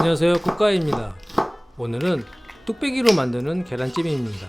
안녕하세요. 국가입니다. 오늘은 뚝배기로 만드는 계란찜입니다.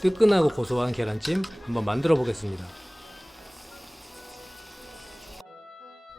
뜨끈하고 고소한 계란찜 한번 만들어 보겠습니다.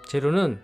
재료는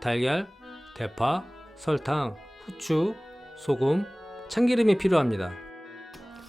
달걀, 대파, 설탕, 후추, 소금, 참기름이 필요합니다.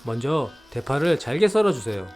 먼저 대파를 잘게 썰어 주세요.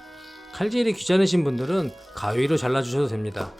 칼질이 귀찮으신 분들은 가위로 잘라 주셔도 됩니다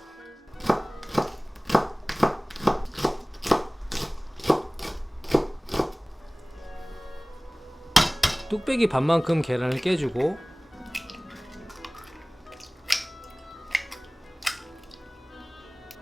뚝배기 반만큼 계란을 깨주고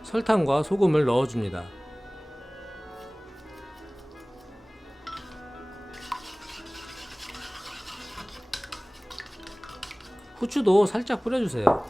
설탕과 소금을 넣어줍니다. 후추도 살짝 뿌려주세요.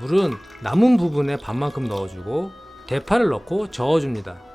물은 남은 부분에 반만큼 넣어주고 대파를 넣고 저어줍니다.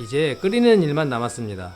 이제 끓이는 일만 남았습니다.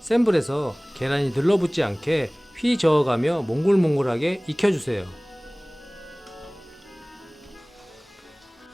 센 불에서 계란이 들러붙지 않게 휘 저어가며 몽글몽글하게 익혀주세요.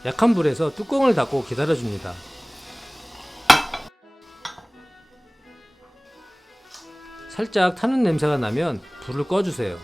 약한 불에서 뚜껑을 닫고 기다려줍니다. 살짝 타는 냄새가 나면 불을 꺼주세요.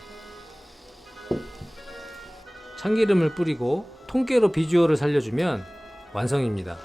참기름을 뿌리고 통깨로 비주얼을 살려주면 완성입니다.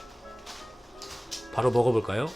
바로 먹어볼까요?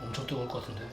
엄청 뜨거울 것 같은데.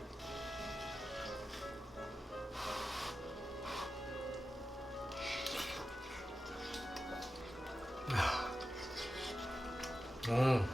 음,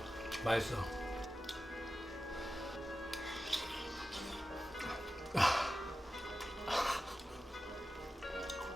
맛있어.